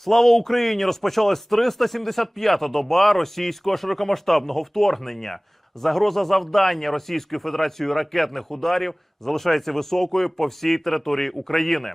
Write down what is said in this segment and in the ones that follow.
Слава Україні! Розпочалась 375-та доба російського широкомасштабного вторгнення. Загроза завдання Російською Федерацією ракетних ударів залишається високою по всій території України.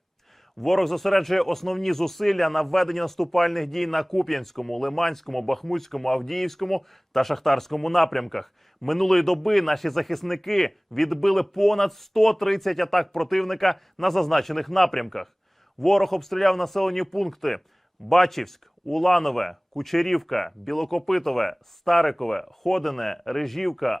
Ворог зосереджує основні зусилля на введенні наступальних дій на Куп'янському, Лиманському, Бахмутському, Авдіївському та Шахтарському напрямках. Минулої доби наші захисники відбили понад 130 атак противника на зазначених напрямках. Ворог обстріляв населені пункти Бачівськ, Уланове, Кучерівка, Білокопитове, Старикове, Ходине, Режівка,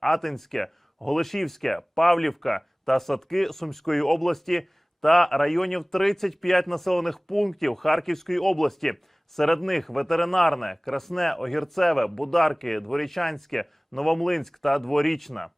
Атинське, Голишівське, Павлівка та Садки Сумської області та районів 35 населених пунктів Харківської області. Серед них ветеринарне, Красне, Огірцеве, Бударки, Дворічанське, Новомлинськ та Дворічна.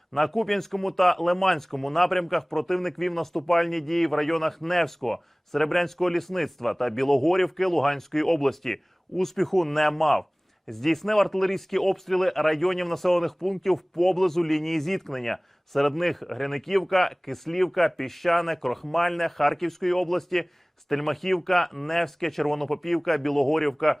На Куп'янському та Лиманському напрямках противник вів наступальні дії в районах Невського, Серебрянського лісництва та Білогорівки Луганської області. Успіху не мав. Здійснив артилерійські обстріли районів населених пунктів поблизу лінії зіткнення. Серед них Гриниківка, Кислівка, Піщане, Крохмальне Харківської області, Стельмахівка, Невське, Червонопопівка, Білогорівка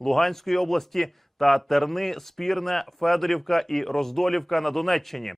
Луганської області та Терни, Спірне, Федорівка і Роздолівка на Донеччині.